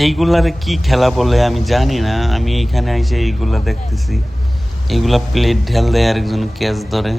এইগুলারে কি খেলা বলে আমি জানি না। আমি এখানে এসে এইগুলা দেখতেছি। এইগুলা প্লেট ঢেল দেয় আরেকজন ক্যাচ ধরে।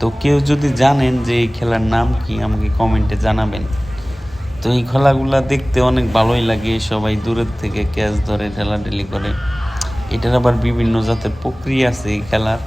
তো কেউ যদি জানেন যে এই খেলার নাম কি, আমাকে কমেন্টে জানাবেন। তো এই খেলাগুলা দেখতে অনেক ভালোই লাগে সবাই দূরের থেকে ক্যাচ ধরে ঠেলাঠেলি করে। এটার আবার বিভিন্ন জাতের প্রক্রিয়া আছে এই খেলার।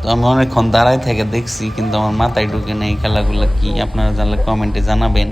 তো আমি অনেকক্ষণ দাঁড়ায় থেকে দেখছি, কিন্তু আমার মাথায় ঢুকে নেই এই খেলাগুলো কি। আপনারা জানলে কমেন্টে জানাবেন।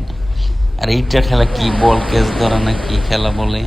আর এইটা খেলা কি বল, ক্যাচ ধরা না কি খেলা বলে?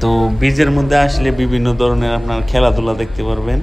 তো বীজের মধ্যে আসলে বিভিন্ন ধরনের আপনার খেলাধুলা দেখতে পারবেন।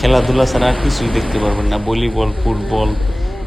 খেলাধুলা ছাড়া আর কিছুই দেখতে পারবেন না। ভলিবল, ফুটবল,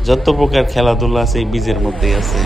যত প্রকার খেলাধুলা আছে এই বীজের মধ্যেই আছে।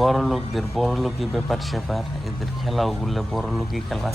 বড় লোকদের, বড় লোকই ব্যাপার স্যাপার। এদের খেলাগুলো বড় লোকই খেলা।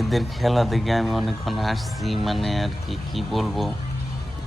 এদের খেলা দেখে আমি অনেকক্ষণ আসছি মানে আর কি কি বলব?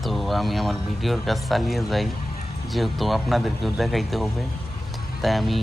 তো আমি আমার ভিডিওর কাজ চালিয়ে যাই। যেহেতু আপনাদেরকেও দেখাইতে হবে, তাই আমি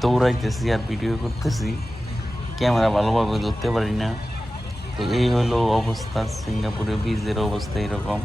দৌড়াইতেছি আর ভিডিও করতেছি। ক্যামেরা ভালোভাবে ধরতে পারি না। তো এই হলো অবস্থা সিঙ্গাপুরে বীজের অবস্থা এরকম।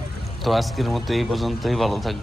তো আজকের মতো এই পর্যন্তই, ভালো থাকবে